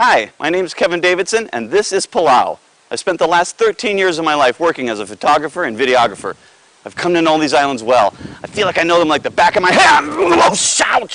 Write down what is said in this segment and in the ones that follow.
Hi, my name is Kevin Davidson, and this is Palau. I've spent the last 13 years of my life working as a photographer and videographer. I've come to know these islands well. I feel like I know them like the back of my hand. Oh!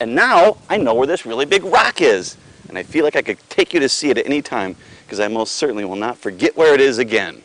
And now I know where this really big rock is. And I feel like I could take you to see it at any time because I most certainly will not forget where it is again.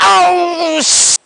Oh, Ow!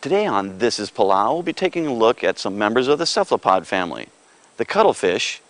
Today on This is Palau, we'll be taking a look at some members of the cephalopod family. The cuttlefish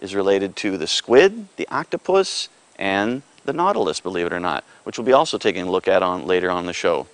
is related to the squid, the octopus, and the nautilus, believe it or not, which we'll be also taking a look at on later on the show.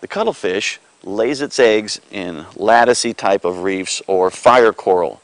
The cuttlefish lays its eggs in latticey type of reefs or fire coral.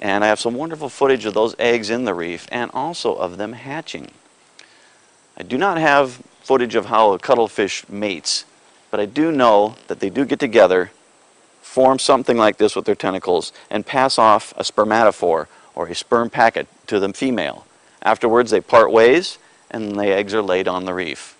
And I have some wonderful footage of those eggs in the reef and also of them hatching. I do not have footage of how a cuttlefish mates, but I do know that they do get together, form something like this with their tentacles, and pass off a spermatophore or a sperm packet to the female. Afterwards, they part ways and the eggs are laid on the reef.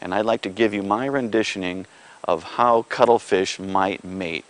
And I'd like to give you my renditioning of how cuttlefish might mate.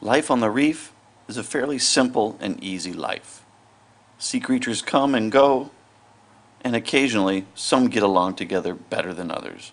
Life on the reef is a fairly simple and easy life. Sea creatures come and go, and occasionally some get along together better than others.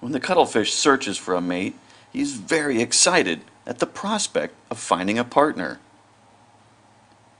When the cuttlefish searches for a mate, he's very excited at the prospect of finding a partner.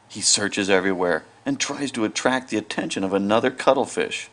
He searches everywhere and tries to attract the attention of another cuttlefish.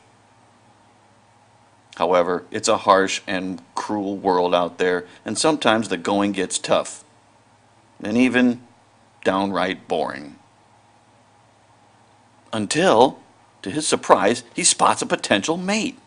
However, it's a harsh and cruel world out there, and sometimes the going gets tough, and even downright boring. Until, to his surprise, he spots a potential mate.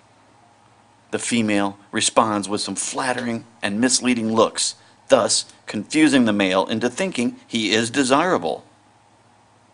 The female responds with some flattering and misleading looks, thus confusing the male into thinking he is desirable.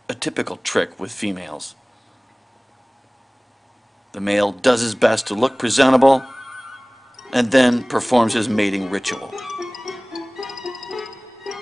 A typical trick with females. The male does his best to look presentable and then performs his mating ritual.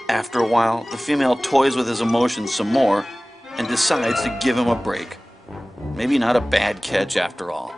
After a while, the female toys with his emotions some more and decides to give him a break. Maybe not a bad catch after all.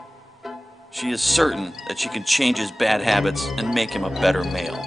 She is certain that she can change his bad habits and make him a better male.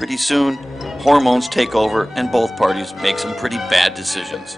Pretty soon, hormones take over and both parties make some pretty bad decisions.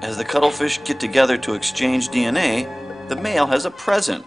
As the cuttlefish get together to exchange DNA, the male has a present,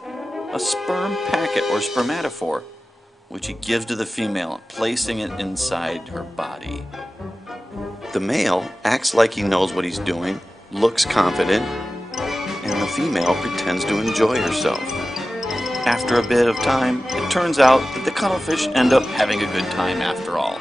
a sperm packet or spermatophore, which he gives to the female, placing it inside her body. The male acts like he knows what he's doing, looks confident, and the female pretends to enjoy herself. After a bit of time, it turns out that the cuttlefish end up having a good time after all.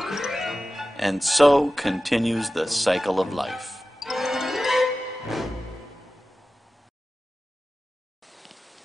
And so continues the cycle of life.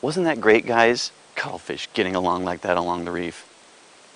Wasn't that great, guys? Cuttlefish getting along like that along the reef.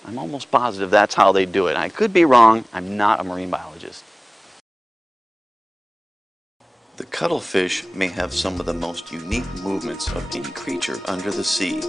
I'm almost positive that's how they do it. I could be wrong. I'm not a marine biologist. The cuttlefish may have some of the most unique movements of any creature under the sea.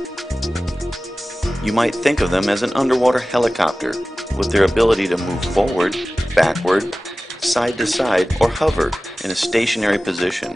You might think of them as an underwater helicopter with their ability to move forward, backward, side to side, or hover in a stationary position.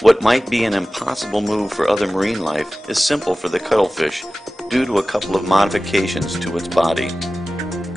What might be an impossible move for other marine life is simple for the cuttlefish due to a couple of modifications to its body.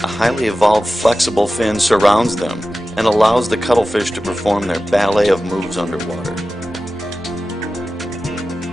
A highly evolved flexible fin surrounds them and allows the cuttlefish to perform their ballet of moves underwater.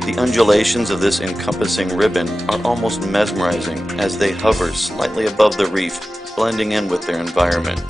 The undulations of this encompassing ribbon are almost mesmerizing as they hover slightly above the reef, blending in with their environment.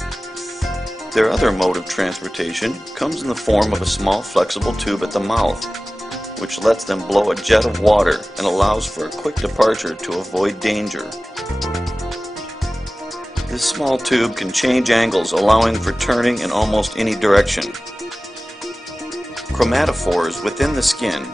Their other mode of transportation comes in the form of a small flexible tube at the mouth, which lets them blow a jet of water and allows for a quick departure to avoid danger. This small tube can change angles allowing for turning in almost any direction. Chromatophores within the skin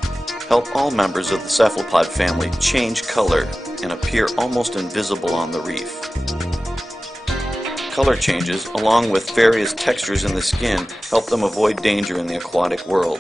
help all members of the cephalopod family change color and appear almost invisible on the reef color changes, along with various textures in the skin, help them avoid danger in the aquatic world.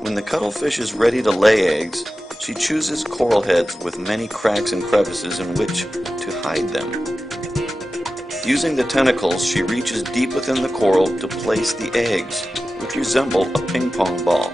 When the cuttlefish is ready to lay eggs, she chooses coral heads with many cracks and crevices in which to hide them. Using the tentacles, she reaches deep within the coral to place the eggs, which resemble a ping pong ball.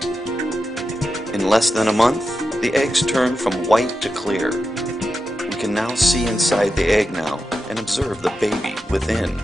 In less than a month, the eggs turn from white to clear. We can now see inside the egg now, and observe the baby within.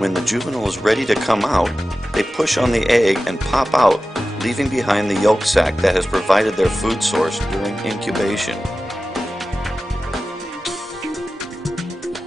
When the juvenile is ready to come out, they push on the egg and pop out, leaving behind the yolk sac that has provided their food source during incubation.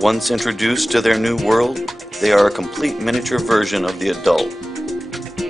Once introduced to their new world, they are a complete miniature version of the adult,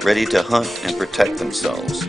ready to hunt and protect themselves.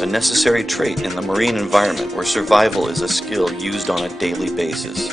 A necessary trait in the marine environment where survival is a skill used on a daily basis.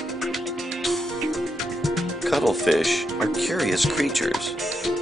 Cuttlefish are curious creatures,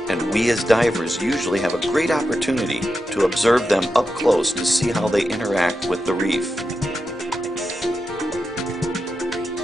and we as divers usually have a great opportunity to observe them up close to see how they interact with the reef.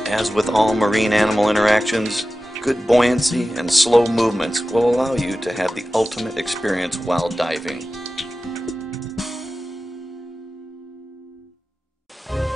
As with all marine animal interactions, good buoyancy and slow movements will allow you to have the ultimate experience while diving.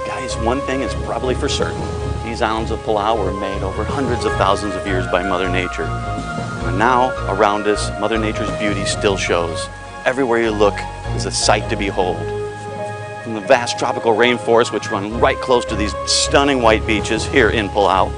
Guys, one thing is probably for certain. These islands of Palau were made over hundreds of thousands of years by Mother Nature. And now, around us, Mother Nature's beauty still shows. Everywhere you look is a sight to behold. Vast tropical rainforests which run right close to these stunning white beaches here in Palau.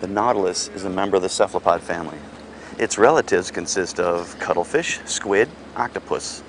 The nautilus is a member of the cephalopod family. Its relatives consist of cuttlefish, squid, octopus.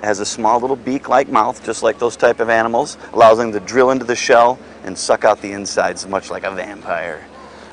It has a small little beak-like mouth, just like those type of animals, allows them to drill into the shell and suck out the insides, much like a vampire.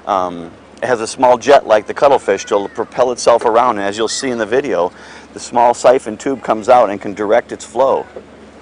Um, it has a small jet like the cuttlefish to propel itself around, and as you'll see in the video, the small siphon tube comes out and can direct its flow.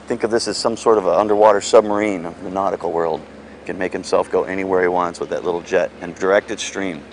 Think of this as some sort of an underwater submarine of the nautical world. Can make himself go anywhere he wants with that little jet and direct its stream.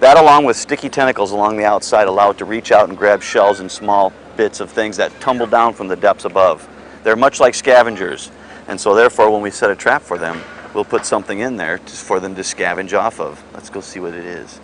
That along with sticky tentacles along the outside allow it to reach out and grab shells and small bits of things that tumble down from the depths above. They're much like scavengers, and so therefore when we set a trap for them, we'll put something in there just for them to scavenge off of. Let's go see what it is.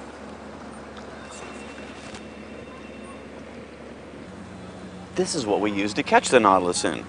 This is what we use to catch the nautilus in.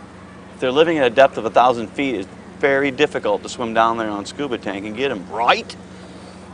If they're living at a depth of a thousand feet, it's very difficult to swim down there on scuba tank and get them, right?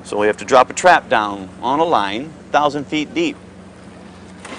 So we have to drop a trap down on a line, thousand feet deep.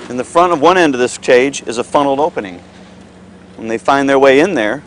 In the front of one end of this cage is a funneled opening. When they find their way in there,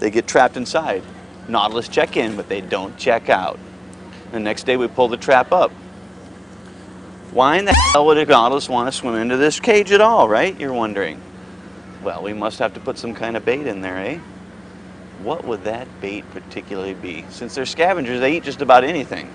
they get trapped inside. Nautilus check in, but they don't check out. The next day we pull the trap up. Why in the hell would a nautilus want to swim into this cage at all, right? You're wondering. Well, we must have to put some kind of bait in there, eh? What would that bait particularly be? Since they're scavengers, they eat just about anything.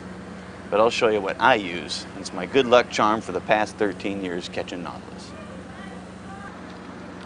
But I'll show you what I use. It's my good luck charm for the past 13 years catching nautilus.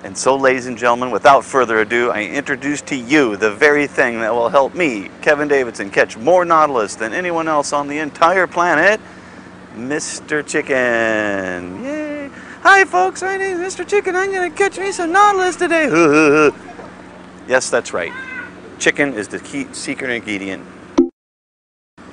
And so, ladies and gentlemen, without further ado, I introduce to you the very thing that will help me, Kevin Davidson, catch more nautilus than anyone else on the entire planet, Mr. Chicken. Yay! Hi, folks, my name is Mr. Chicken. I'm to catch me some nautilus today. yes, that's right. Chicken is the key secret ingredient.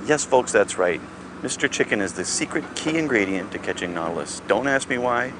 Yes, folks, that's right. Mr. Chicken is the secret key ingredient to catching nautilus. Don't ask me why.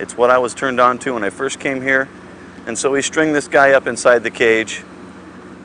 It's what I was turned on to when I first came here. And so we string this guy up inside the cage.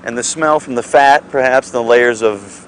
And the smell from the fat, perhaps the layers of,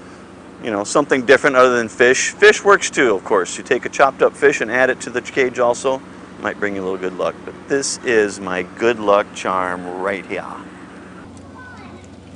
you know, something different other than fish. Fish works too, of course. You take a chopped up fish and add it to the cage also. Might bring you a little good luck. But this is my good luck charm right here.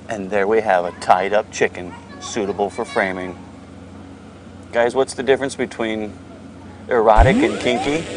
And there we have a tied up chicken suitable for framing. Guys, what's the difference between erotic and kinky?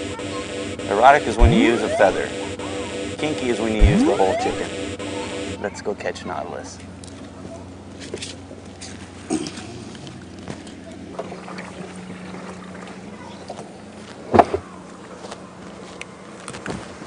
Erotic is when you use a feather. Kinky is when you use the whole chicken. Let's go catch nautilus.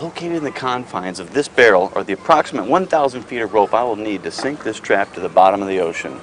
Located in the confines of this barrel are the approximate 1,000 feet of rope I will need to sink this trap to the bottom of the ocean.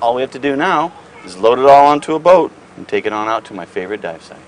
All we have to do now is load it all onto a boat and take it on out to my favorite dive site.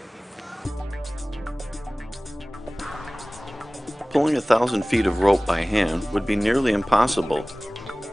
Pulling a thousand feet of rope by hand would be nearly impossible,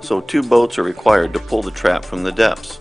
so two boats are required to pull the trap from the depths.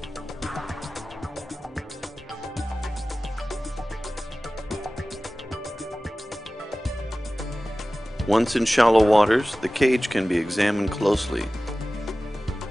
Once in shallow waters, the cage can be examined closely.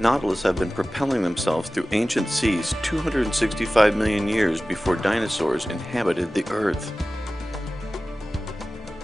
Nautilus have been propelling themselves through ancient seas 265 million years before dinosaurs inhabited the Earth.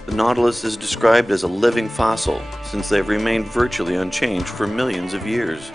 The Nautilus is described as a living fossil since they have remained virtually unchanged for millions of years.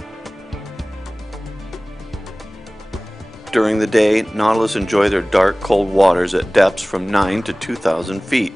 During the day, Nautilus enjoy their dark, cold waters at depths from 9 to 2,000 feet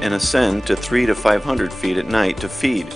and ascend to 3 to 500 feet at night to feed.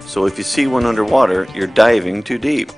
So if you see one underwater, you're diving too deep.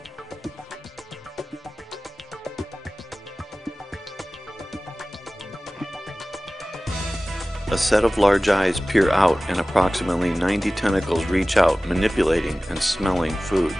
A set of large eyes peer out and approximately 90 tentacles reach out, manipulating and smelling food.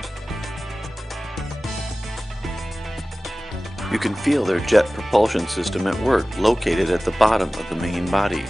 You can feel their jet propulsion system at work located at the bottom of the main body.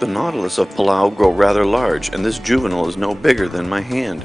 The Nautilus of Palau grow rather large and this juvenile is no bigger than my hand.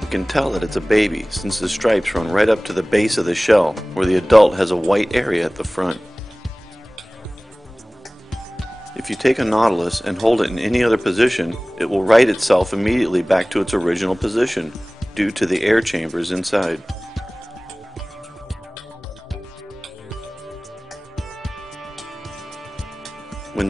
You can tell that it's a baby since the stripes run right up to the base of the shell where the adult has a white area at the front. If you take a nautilus and hold it in any other position, it will right itself immediately back to its original position due to the air chambers inside.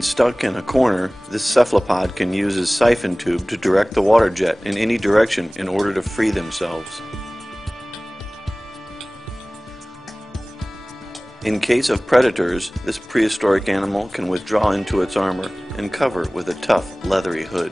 Stuck in a corner, this cephalopod can use its siphon tube to direct the water jet in any direction in order to free themselves. In case of predators, this prehistoric animal can withdraw into its armor and cover with a tough, leathery hood.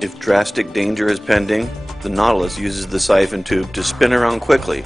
If drastic danger is pending, the Nautilus uses the siphon tube to spin around quickly,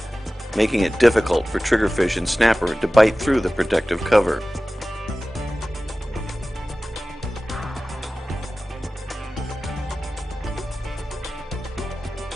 making it difficult for triggerfish and snapper to bite through the protective cover.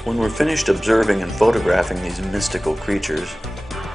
When we're finished observing and photographing these mystical creatures,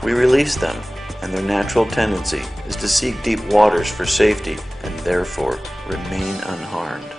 we release them, and their natural tendency is to seek deep waters for safety and therefore remain unharmed.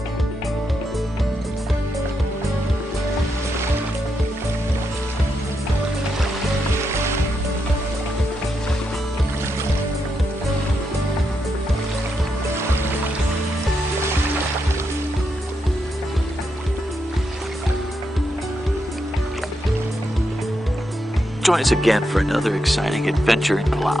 Join us again for another exciting adventure in Palau.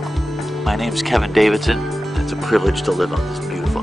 My name is Kevin Davidson, and it's a privilege to live on this beautiful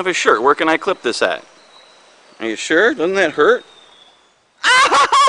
have a shirt. Where can I clip this at? Are you sure? Doesn't that hurt?